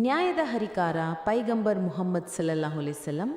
ನ್ಯಾಯದ ಹರಿಕಾರ ಪೈಗಂಬರ್ ಮುಹಮ್ಮದ್ ಹುಲೇಸಲಂ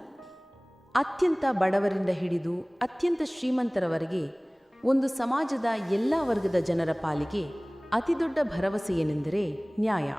ಅತ್ಯಂತ ಬಡವರಿಂದ ಹಿಡಿದು ಅತ್ಯಂತ ಶ್ರೀಮಂತರವರೆಗೆ ಒಂದು ಸಮಾಜದ ಎಲ್ಲ ವರ್ಗದ ಜನರ ಪಾಲಿಗೆ ಅತಿದೊಡ್ಡ ಭರವಸೆ ಏನೆಂದರೆ ನ್ಯಾಯ.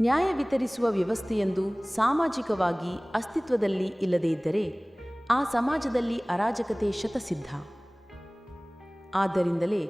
ನ್ಯಾಯ ವಿತರಿಸುವ ವ್ಯವಸ್ಥೆಯೊಂದು ಸಾಮಾಜಿಕವಾಗಿ ಅಸ್ತಿತ್ವದಲ್ಲಿ ಇಲ್ಲದೇ ಇದ್ದರೆ ಆ ಸಮಾಜದಲ್ಲಿ ಅರಾಜಕತೆ ಶತಸಿದ್ಧ. ಆದ್ದರಿಂದಲೇ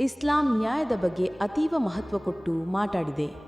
ಇಸ್ಲಾಂ ನ್ಯಾಯದ ಬಗ್ಗೆ ಅತೀವ ಮಹತ್ವ ಕೊಟ್ಟು ಮಾತಾಡಿದೆ.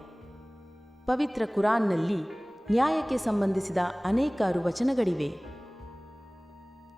ಪವಿತ್ರ ಕುರಾನ್ನಲ್ಲಿ ನ್ಯಾಯಕ್ಕೆ ಸಂಬಂಧಿಸಿದ ಅನೇಕಾರು ವಚನಗಳಿವೆ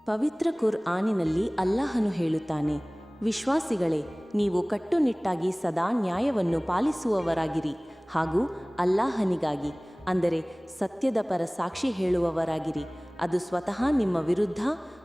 ಪವಿತ್ರ ಕುರ್ ಆನಿನಲ್ಲಿ ಅಲ್ಲಾಹನು ಹೇಳುತ್ತಾನೆ, ವಿಶ್ವಾಸಿಗಳೇ, ನೀವು ಕಟ್ಟುನಿಟ್ಟಾಗಿ ಸದಾ ನ್ಯಾಯವನ್ನು ಪಾಲಿಸುವವರಾಗಿರಿ ಹಾಗೂ ಅಲ್ಲಾಹನಿಗಾಗಿ, ಅಂದರೆ ಸತ್ಯದ ಪರ ಸಾಕ್ಷಿ ಹೇಳುವವರಾಗಿರಿ. ಅದು ಸ್ವತಃ ನಿಮ್ಮ ವಿರುದ್ಧ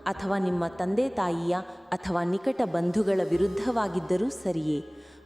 ಅಥವಾ ನಿಮ್ಮ ತಂದೆ ತಾಯಿಯ ಅಥವಾ ನಿಕಟ ಬಂಧುಗಳ ವಿರುದ್ಧವಾಗಿದ್ದರೂ ಸರಿಯೇ.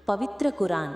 ಪವಿತ್ರ ಕುರಾನ್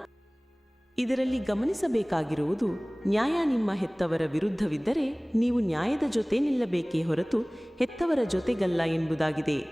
ಇದರಲ್ಲಿ ಗಮನಿಸಬೇಕಾಗಿರುವುದು ನ್ಯಾಯ ನಿಮ್ಮ ಹೆತ್ತವರ ವಿರುದ್ಧವಿದ್ದರೆ ನೀವು ನ್ಯಾಯದ ಜೊತೆ ನಿಲ್ಲಬೇಕೇ ಹೊರತು ಹೆತ್ತವರ ಜೊತೆಗಲ್ಲ ಎಂಬುದಾಗಿದೆ.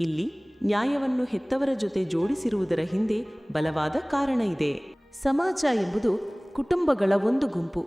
ಇಲ್ಲಿ ನ್ಯಾಯವನ್ನು ಹೆತ್ತವರ ಜೊತೆ ಜೋಡಿಸಿರುವುದರ ಹಿಂದೆ ಬಲವಾದ ಕಾರಣ ಇದೆ. ಸಮಾಜ ಎಂಬುದು ಕುಟುಂಬಗಳ ಒಂದು ಗುಂಪು.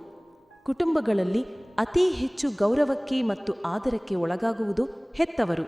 ಕುಟುಂಬಗಳಲ್ಲಿ ಅತಿ ಹೆಚ್ಚು ಗೌರವಕ್ಕೆ ಮತ್ತು ಆದರಕ್ಕೆ ಒಳಗಾಗುವುದು ಹೆತ್ತವರು.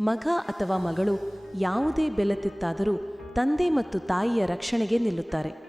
ಮಗ ಅಥವಾ ಮಗಳು ಯಾವುದೇ ಬೆಲೆತಿತ್ತಾದರೂ ತಂದೆ ಮತ್ತು ತಾಯಿಯ ರಕ್ಷಣೆಗೆ ನಿಲ್ಲುತ್ತಾರೆ.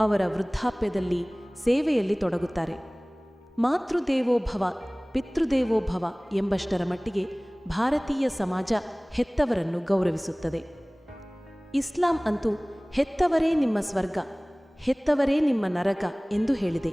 ಅವರ ವೃದ್ಧಾಪ್ಯದಲ್ಲಿ ಸೇವೆಯಲ್ಲಿ ತೊಡಗುತ್ತಾರೆ. ಮಾತೃದೇವೋಭವ, ಪಿತೃದೇವೋಭವ ಎಂಬಷ್ಟರ ಮಟ್ಟಿಗೆ ಭಾರತೀಯ ಸಮಾಜ ಹೆತ್ತವರನ್ನು ಗೌರವಿಸುತ್ತದೆ. ಇಸ್ಲಾಂ ಅಂತೂ ಹೆತ್ತವರೇ ನಿಮ್ಮ ಸ್ವರ್ಗ, ಹೆತ್ತವರೇ ನಿಮ್ಮ ನರಕ ಎಂದು ಹೇಳಿದೆ.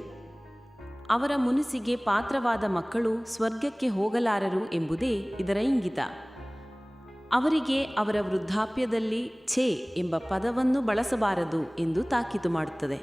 ಅವರ ಮುನಿಸಿಗೆ ಪಾತ್ರವಾದ ಮಕ್ಕಳು ಸ್ವರ್ಗಕ್ಕೆ ಹೋಗಲಾರರು ಎಂಬುದೇ ಇದರ ಇಂಗಿತ. ಅವರಿಗೆ ಅವರ ವೃದ್ಧಾಪ್ಯದಲ್ಲಿ ಛೇ ಎಂಬ ಪದವನ್ನು ಬಳಸಬಾರದು ಎಂದು ತಾಕೀತು ಮಾಡುತ್ತದೆ.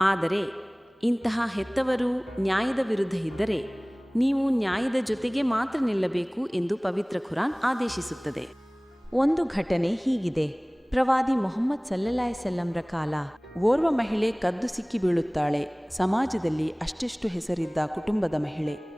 ಆದರೆ ಇಂತಹ ಹೆತ್ತವರು ನ್ಯಾಯದ ವಿರುದ್ಧ ಇದ್ದರೆ ನೀವು ನ್ಯಾಯದ ಜೊತೆಗೆ ಮಾತ್ರ ನಿಲ್ಲಬೇಕು ಎಂದು ಪವಿತ್ರ ಖುರಾನ್ ಆದೇಶಿಸುತ್ತದೆ. ಒಂದು ಘಟನೆ ಹೀಗಿದೆ. ಪ್ರವಾದಿ ಮೊಹಮ್ಮದ್ ಸಲ್ಲಲ್ಲಾಯಸಲ್ಲಂರ ಕಾಲ ಓರ್ವ ಮಹಿಳೆ ಕದ್ದು ಸಿಕ್ಕಿ ಬೀಳುತ್ತಾಳೆ. ಸಮಾಜದಲ್ಲಿ ಅಷ್ಟೆಷ್ಟು ಹೆಸರಿದ್ದ ಕುಟುಂಬದ ಮಹಿಳೆ.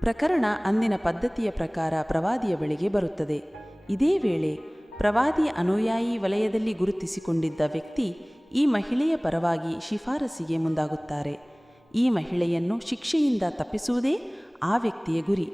ಪ್ರಕರಣ ಅಂದಿನ ಪದ್ಧತಿಯ ಪ್ರಕಾರ ಪ್ರವಾದಿಯ ಬಳಿಗೆ ಬರುತ್ತದೆ. ಇದೇ ವೇಳೆ ಪ್ರವಾದಿ ಅನುಯಾಯಿ ವಲಯದಲ್ಲಿ ಗುರುತಿಸಿಕೊಂಡಿದ್ದ ವ್ಯಕ್ತಿ ಈ ಮಹಿಳೆಯ ಪರವಾಗಿ ಶಿಫಾರಸಿಗೆ ಮುಂದಾಗುತ್ತಾರೆ. ಈ ಮಹಿಳೆಯನ್ನು ಶಿಕ್ಷೆಯಿಂದ ತಪ್ಪಿಸುವುದೇ ಆ ವ್ಯಕ್ತಿಯ ಗುರಿ.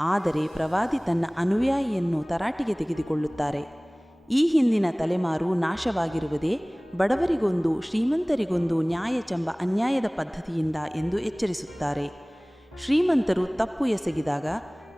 ಆದರೆ ಪ್ರವಾದಿ ತನ್ನ ಅನುಯಾಯಿಯನ್ನು ತರಾಟಿಗೆ ತೆಗೆದುಕೊಳ್ಳುತ್ತಾರೆ. ಈ ಹಿಂದಿನ ತಲೆಮಾರು ನಾಶವಾಗಿರುವುದೇ ಬಡವರಿಗೊಂದು ಶ್ರೀಮಂತರಿಗೊಂದು ನ್ಯಾಯಚೆಂಬ ಅನ್ಯಾಯದ ಪದ್ಧತಿಯಿಂದ ಎಂದು ಎಚ್ಚರಿಸುತ್ತಾರೆ. ಶ್ರೀಮಂತರು ತಪ್ಪು ಎಸಗಿದಾಗ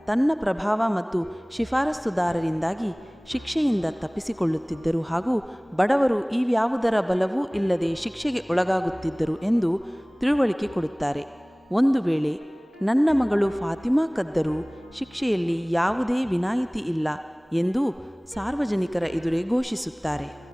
ತನ್ನ ಪ್ರಭಾವ ಮತ್ತು ಶಿಫಾರಸುದಾರರಿಂದಾಗಿ ಶಿಕ್ಷೆಯಿಂದ ತಪ್ಪಿಸಿಕೊಳ್ಳುತ್ತಿದ್ದರು ಹಾಗೂ ಬಡವರು ಇವ್ಯಾವುದರ ಬಲವೂ ಇಲ್ಲದೆ ಶಿಕ್ಷೆಗೆ ಒಳಗಾಗುತ್ತಿದ್ದರು ಎಂದು ತಿಳುವಳಿಕೆ ಕೊಡುತ್ತಾರೆ. ಒಂದು ವೇಳೆ ನನ್ನ ಮಗಳು ಫಾತಿಮಾ ಕದ್ದರೂ ಶಿಕ್ಷೆಯಲ್ಲಿ ಯಾವುದೇ ವಿನಾಯಿತಿ ಇಲ್ಲ ಎಂದು ಸಾರ್ವಜನಿಕರ ಎದುರೇ ಘೋಷಿಸುತ್ತಾರೆ.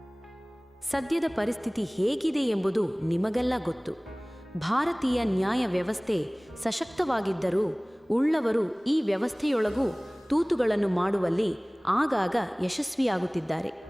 ಸದ್ಯದ ಪರಿಸ್ಥಿತಿ ಹೇಗಿದೆ ಎಂಬುದು ನಿಮಗೆಲ್ಲ ಗೊತ್ತು. ಭಾರತೀಯ ನ್ಯಾಯ ವ್ಯವಸ್ಥೆ ಸಶಕ್ತವಾಗಿದ್ದರೂ ಉಳ್ಳವರು ಈ ವ್ಯವಸ್ಥೆಯೊಳಗೂ ತೂತುಗಳನ್ನು ಮಾಡುವಲ್ಲಿ ಆಗಾಗ ಯಶಸ್ವಿಯಾಗುತ್ತಿದ್ದಾರೆ.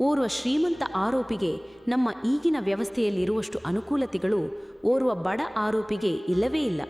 ಓರ್ವ ಶ್ರೀಮಂತ ಆರೋಪಿಗೆ ನಮ್ಮ ಈಗಿನ ವ್ಯವಸ್ಥೆಯಲ್ಲಿರುವಷ್ಟು ಅನುಕೂಲತೆಗಳು ಓರ್ವ ಬಡ ಆರೋಪಿಗೆ ಇಲ್ಲವೇ ಇಲ್ಲ.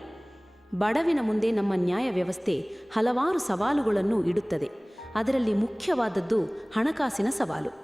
ಬಡವಿನ ಮುಂದೆ ನಮ್ಮ ನ್ಯಾಯ ವ್ಯವಸ್ಥೆ ಹಲವಾರು ಸವಾಲುಗಳನ್ನು ಇಡುತ್ತದೆ. ಅದರಲ್ಲಿ ಮುಖ್ಯವಾದದ್ದು ಹಣಕಾಸಿನ ಸವಾಲು.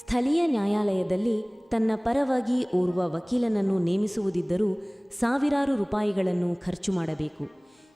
ಸ್ಥಳೀಯ ನ್ಯಾಯಾಲಯದಲ್ಲಿ ತನ್ನ ಪರವಾಗಿ ಓರ್ವ ವಕೀಲನನ್ನು ನೇಮಿಸುವುದಿದ್ದರೂ ಸಾವಿರಾರು ರೂಪಾಯಿಗಳನ್ನು ಖರ್ಚು ಮಾಡಬೇಕು.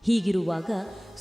ಹೀಗಿರುವಾಗ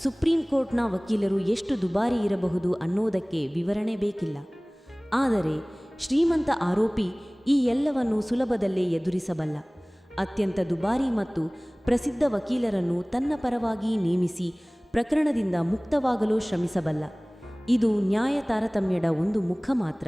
ಸುಪ್ರೀಂ ಕೋರ್ಟ್ನ ವಕೀಲರು ಎಷ್ಟು ದುಬಾರಿ ಇರಬಹುದು ಅನ್ನೋದಕ್ಕೆ ವಿವರಣೆ ಬೇಕಿಲ್ಲ. ಆದರೆ ಶ್ರೀಮಂತ ಆರೋಪಿ ಈ ಎಲ್ಲವನ್ನು ಸುಲಭದಲ್ಲೇ ಎದುರಿಸಬಲ್ಲ. ಅತ್ಯಂತ ದುಬಾರಿ ಮತ್ತು ಪ್ರಸಿದ್ಧ ವಕೀಲರನ್ನು ತನ್ನ ಪರವಾಗಿ ನೇಮಿಸಿ ಪ್ರಕರಣದಿಂದ ಮುಕ್ತವಾಗಲು ಶ್ರಮಿಸಬಲ್ಲ. ಇದು ನ್ಯಾಯ ತಾರತಮ್ಯದ ಒಂದು ಮುಖ ಮಾತ್ರ.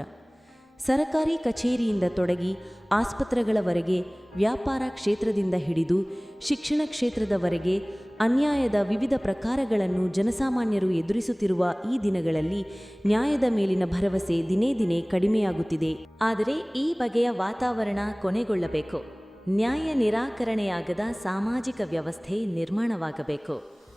ಸರಕಾರಿ ಕಚೇರಿಯಿಂದ ತೊಡಗಿ ಆಸ್ಪತ್ರೆಗಳವರೆಗೆ ವ್ಯಾಪಾರ ಕ್ಷೇತ್ರದಿಂದ ಹಿಡಿದು ಶಿಕ್ಷಣ ಕ್ಷೇತ್ರದವರೆಗೆ ಅನ್ಯಾಯದ ವಿವಿಧ ಪ್ರಕಾರಗಳನ್ನು ಜನಸಾಮಾನ್ಯರು ಎದುರಿಸುತ್ತಿರುವ ಈ ದಿನಗಳಲ್ಲಿ ನ್ಯಾಯದ ಮೇಲಿನ ಭರವಸೆ ದಿನೇ ದಿನೇ ಕಡಿಮೆಯಾಗುತ್ತಿದೆ. ಆದರೆ ಈ ಬಗೆಯ ವಾತಾವರಣ ಕೊನೆಗೊಳ್ಳಬೇಕು. ನ್ಯಾಯ ನಿರಾಕರಣೆಯಾಗದ ಸಾಮಾಜಿಕ ವ್ಯವಸ್ಥೆ ನಿರ್ಮಾಣವಾಗಬೇಕು.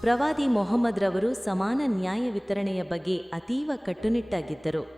ಪ್ರವಾದಿ ಮೊಹಮ್ಮದ್ ರವರು ಸಮಾನ ನ್ಯಾಯ ವಿತರಣೆಯ ಬಗ್ಗೆ ಅತೀವ ಕಟ್ಟುನಿಟ್ಟಾಗಿದ್ದರು.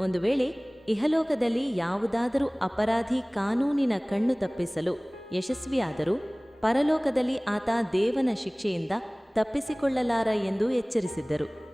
ಒಂದು ವೇಳೆ ಇಹಲೋಕದಲ್ಲಿ ಯಾವುದಾದರೂ ಅಪರಾಧಿ ಕಾನೂನಿನ ಕಣ್ಣು ತಪ್ಪಿಸಲು ಯಶಸ್ವಿಯಾದರೂ ಪರಲೋಕದಲ್ಲಿ ಆತ ದೇವನ ಶಿಕ್ಷೆಯಿಂದ ತಪ್ಪಿಸಿಕೊಳ್ಳಲಾರ ಎಂದು ಎಚ್ಚರಿಸಿದ್ದರು.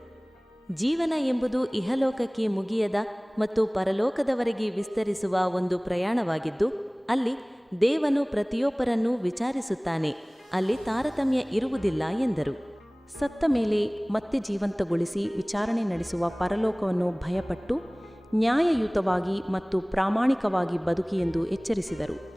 ಜೀವನ ಎಂಬುದು ಇಹಲೋಕಕ್ಕೆ ಮುಗಿಯದ ಮತ್ತು ಪರಲೋಕದವರೆಗೆ ವಿಸ್ತರಿಸುವ ಒಂದು ಪ್ರಯಾಣವಾಗಿದ್ದು, ಅಲ್ಲಿ ದೇವನು ಪ್ರತಿಯೊಬ್ಬರನ್ನೂ ವಿಚಾರಿಸುತ್ತಾನೆ, ಅಲ್ಲಿ ತಾರತಮ್ಯ ಇರುವುದಿಲ್ಲ ಎಂದರು. ಸತ್ತ ಮೇಲೆ ಮತ್ತೆ ಜೀವಂತಗೊಳಿಸಿ ವಿಚಾರಣೆ ನಡೆಸುವ ಪರಲೋಕವನ್ನು ಭಯಪಟ್ಟು ನ್ಯಾಯಯುತವಾಗಿ ಮತ್ತು ಪ್ರಾಮಾಣಿಕವಾಗಿ ಬದುಕಿ ಎಂದು ಎಚ್ಚರಿಸಿದರು.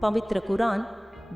ಪವಿತ್ರ ಕುರಾನ್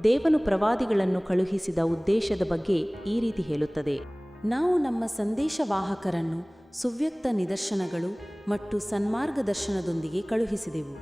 ದೇವನು ಪ್ರವಾದಿಗಳನ್ನು ಕಳುಹಿಸಿದ ಉದ್ದೇಶದ ಬಗ್ಗೆ ಈ ರೀತಿ ಹೇಳುತ್ತದೆ. ನಾವು ನಮ್ಮ ಸಂದೇಶವಾಹಕರನ್ನು ಸುವ್ಯಕ್ತ ನಿದರ್ಶನಗಳು ಮತ್ತು ಸನ್ಮಾರ್ಗದರ್ಶನದೊಂದಿಗೆ ಕಳುಹಿಸಿದೆವು.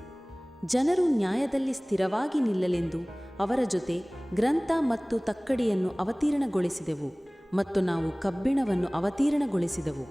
ಜನರು ನ್ಯಾಯದಲ್ಲಿ ಸ್ಥಿರವಾಗಿ ನಿಲ್ಲಲೆಂದು ಅವರ ಜೊತೆ ಗ್ರಂಥ ಮತ್ತು ತಕ್ಕಡಿಯನ್ನು ಅವತೀರ್ಣಗೊಳಿಸಿದೆವು ಮತ್ತು ನಾವು ಕಬ್ಬಿಣವನ್ನು ಅವತೀರ್ಣಗೊಳಿಸಿದೆವು.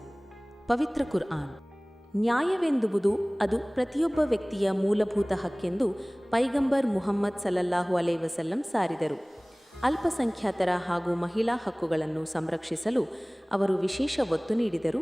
ಪವಿತ್ರ ಕುರ್ಆನ್ ನ್ಯಾಯವೆಂದುವುದು ಅದು ಪ್ರತಿಯೊಬ್ಬ ವ್ಯಕ್ತಿಯ ಮೂಲಭೂತ ಹಕ್ಕೆಂದು ಪೈಗಂಬರ್ ಮುಹಮ್ಮದ್ ಸಲಲ್ಲಾಹು ಅಲೈ ವಸಲ್ಲಂ ಸಾರಿದರು. ಅಲ್ಪಸಂಖ್ಯಾತರ ಹಾಗೂ ಮಹಿಳಾ ಹಕ್ಕುಗಳನ್ನು ಸಂರಕ್ಷಿಸಲು ಅವರು ವಿಶೇಷ ಒತ್ತು ನೀಡಿದರು,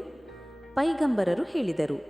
ಪೈಗಂಬರರು ಹೇಳಿದರು.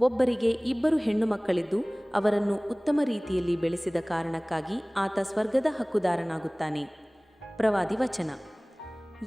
ಒಬ್ಬರಿಗೆ ಇಬ್ಬರು ಹೆಣ್ಣು ಮಕ್ಕಳಿದ್ದು ಅವರನ್ನು ಉತ್ತಮ ರೀತಿಯಲ್ಲಿ ಬೆಳೆಸಿದ ಕಾರಣಕ್ಕಾಗಿ ಆತ ಸ್ವರ್ಗದ ಹಕ್ಕುದಾರನಾಗುತ್ತಾನೆ. ಪ್ರವಾದಿ ವಚನ.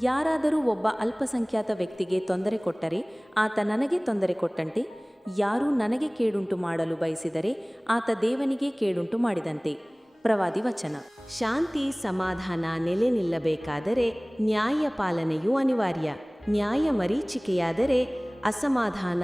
ಯಾರಾದರೂ ಒಬ್ಬ ಅಲ್ಪಸಂಖ್ಯಾತ ವ್ಯಕ್ತಿಗೆ ತೊಂದರೆ ಕೊಟ್ಟರೆ ಆತ ನನಗೆ ತೊಂದರೆ ಕೊಟ್ಟಂತೆ ಯಾರೂ ನನಗೆ ಕೇಡುಂಟು ಮಾಡಲು ಬಯಸಿದರೆ ಆತ ದೇವನಿಗೆ ಕೇಡುಂಟು ಮಾಡಿದಂತೆ. ಪ್ರವಾದಿ ವಚನ. ಶಾಂತಿ, ಸಮಾಧಾನ, ನೆಲೆ ನಿಲ್ಲಬೇಕಾದರೆ ನ್ಯಾಯ ಪಾಲನೆಯೂ ಅನಿವಾರ್ಯ. ನ್ಯಾಯ ಮರೀಚಿಕೆಯಾದರೆ ಅಸಮಾಧಾನ,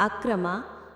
ಅಕ್ರಮ,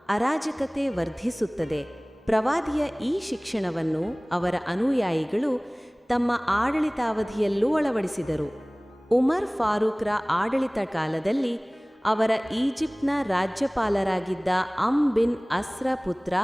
ಅರಾಜಕತೆ ವರ್ಧಿಸುತ್ತದೆ. ಪ್ರವಾದಿಯ ಈ ಶಿಕ್ಷಣವನ್ನು ಅವರ ಅನುಯಾಯಿಗಳು ತಮ್ಮ ಆಡಳಿತಾವಧಿಯಲ್ಲೂ ಅಳವಡಿಸಿದರು. ಉಮರ್ ಫಾರೂಕ್ರ ಆಡಳಿತ ಕಾಲದಲ್ಲಿ ಅವರ ಈಜಿಪ್ಟ್ನ ರಾಜ್ಯಪಾಲರಾಗಿದ್ದ ಅಮ್ ಬಿನ್ ಅಸ್ರ ಪುತ್ರ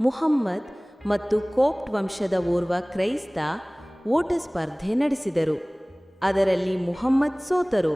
ಮುಹಮ್ಮದ್ ಮತ್ತು ಕೋಪ್ಟ್ ವಂಶದ ಓರ್ವ ಕ್ರೈಸ್ತ ಓಟ ಸ್ಪರ್ಧೆ ನಡೆಸಿದರು. ಅದರಲ್ಲಿ ಮುಹಮ್ಮದ್ ಸೋತರು.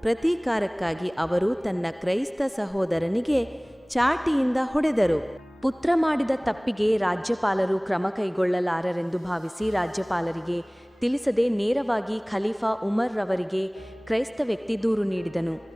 ಪ್ರತೀಕಾರಕ್ಕಾಗಿ ಅವರು ತನ್ನ ಕ್ರೈಸ್ತ ಸಹೋದರನಿಗೆ ಚಾಟಿಯಿಂದ ಹೊಡೆದರು. ಪುತ್ರ ಮಾಡಿದ ತಪ್ಪಿಗೆ ರಾಜ್ಯಪಾಲರು ಕ್ರಮ ಕೈಗೊಳ್ಳಲಾರರೆಂದು ಭಾವಿಸಿ ರಾಜ್ಯಪಾಲರಿಗೆ ತಿಳಿಸದೆ ನೇರವಾಗಿ ಖಲೀಫಾ ಉಮರ್ ರವರಿಗೆ ಕ್ರೈಸ್ತ ವ್ಯಕ್ತಿ ದೂರು ನೀಡಿದನು.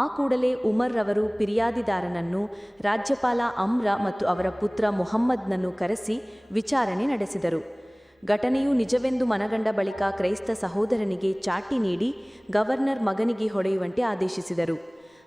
ಆ ಕೂಡಲೇ ಉಮರ್ ರವರು ಫಿರ್ಯಾದಿದಾರನನ್ನು ರಾಜ್ಯಪಾಲ ಅಮ್ರ ಮತ್ತು ಅವರ ಪುತ್ರ ಮೊಹಮ್ಮದ್ನನ್ನು ಕರೆಸಿ ವಿಚಾರಣೆ ನಡೆಸಿದರು. ಘಟನೆಯು ನಿಜವೆಂದು ಮನಗಂಡ ಬಳಿಕ ಕ್ರೈಸ್ತ ಸಹೋದರನಿಗೆ ಚಾಟಿ ನೀಡಿ ಗವರ್ನರ್ ಮಗನಿಗೆ ಹೊಡೆಯುವಂತೆ ಆದೇಶಿಸಿದರು.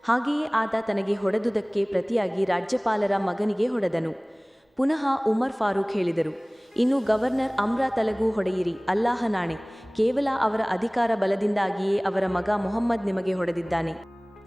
ಹಾಗೆಯೇ ಆತ ತನಗೆ ಹೊಡೆದುದಕ್ಕೆ ಪ್ರತಿಯಾಗಿ ರಾಜ್ಯಪಾಲರ ಮಗನಿಗೆ ಹೊಡೆದನು. ಪುನಃ ಉಮರ್ ಫಾರೂಕ್ ಹೇಳಿದರು, ಇನ್ನು ಗವರ್ನರ್ ಅಮ್ರ ತಲಗೂ ಹೊಡೆಯಿರಿ, ಅಲ್ಲಾಹ ನಾಣೆ. ಕೇವಲ ಅವರ ಅಧಿಕಾರ ಬಲದಿಂದಾಗಿಯೇ ಅವರ ಮಗ ಮೊಹಮ್ಮದ್ ನಿಮಗೆ ಹೊಡೆದಿದ್ದಾನೆ.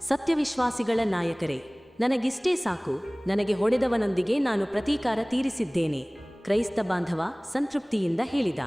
ಸತ್ಯವಿಶ್ವಾಸಿಗಳ ನಾಯಕರೇ, ನನಗಿಷ್ಟೇ ಸಾಕು. ನನಗೆ ಹೊಡೆದವನೊಂದಿಗೆ ನಾನು ಪ್ರತೀಕಾರ ತೀರಿಸಿದ್ದೇನೆ, ಕ್ರೈಸ್ತ ಬಾಂಧವ ಸಂತೃಪ್ತಿಯಿಂದ ಹೇಳಿದ.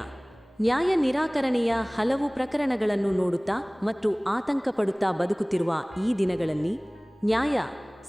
ನ್ಯಾಯ ನಿರಾಕರಣೆಯ ಹಲವು ಪ್ರಕರಣಗಳನ್ನು ನೋಡುತ್ತಾ ಮತ್ತು ಆತಂಕಪಡುತ್ತಾ ಬದುಕುತ್ತಿರುವ ಈ ದಿನಗಳಲ್ಲಿ, ನ್ಯಾಯ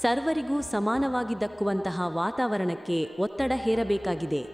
ಸರ್ವರಿಗೂ ಸಮಾನವಾಗಿ ದಕ್ಕುವಂತಹ ವಾತಾವರಣಕ್ಕೆ ಒತ್ತಡ ಹೇರಬೇಕಾಗಿದೆ.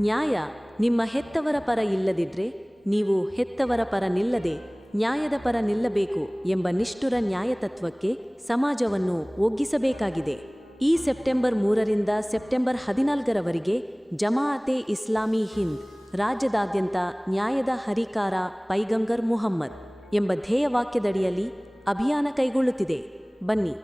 ನ್ಯಾಯ ನಿಮ್ಮ ಹೆತ್ತವರ ಪರ ಇಲ್ಲದಿದ್ರೆ, ನೀವು ಹೆತ್ತವರ ಪರ ನಿಲ್ಲದೆ ನ್ಯಾಯದ ಪರ ನಿಲ್ಲಬೇಕು ಎಂಬ ನಿಷ್ಠುರ ನ್ಯಾಯತತ್ವಕ್ಕೆ ಸಮಾಜವನ್ನು ಒಗ್ಗಿಸಬೇಕಾಗಿದೆ. ಈ ಸೆಪ್ಟೆಂಬರ್ ಮೂರರಿಂದ ಸೆಪ್ಟೆಂಬರ್ ಹದಿನಾಲ್ಕರವರೆಗೆ ಜಮಾಅತೆ ಇಸ್ಲಾಮಿ ಹಿಂದ್, ರಾಜ್ಯದಾದ್ಯಂತ ನ್ಯಾಯದ ಹರಿಕಾರ ಪೈಗಂಗರ್ ಮುಹಮ್ಮದ್ ಎಂಬ ಧ್ಯೇಯವಾಕ್ಯದಡಿಯಲ್ಲಿ ಅಭಿಯಾನ ಕೈಗೊಳ್ಳುತ್ತಿದೆ. ಬನ್ನಿ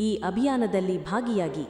ಈ ಅಭಿಯಾನದಲ್ಲಿ ಭಾಗಿಯಾಗಿ